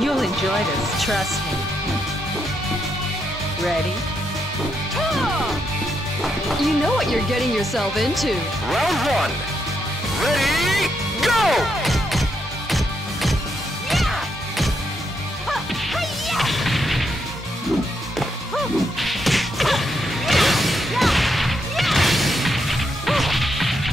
You'll enjoy this, trust me. Ready? You know what you're getting yourself into. Round one. Ready, go!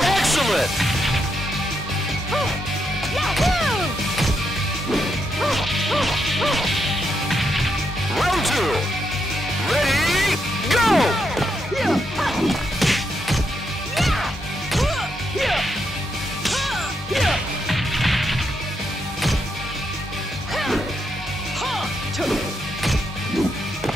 Excellent!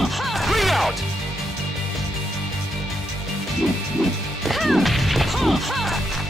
Ring out! Round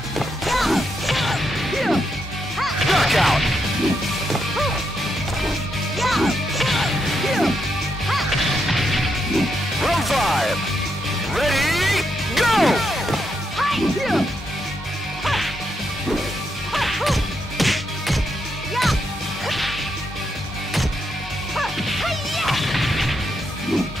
Knockout!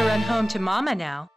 Better run home to Mama now.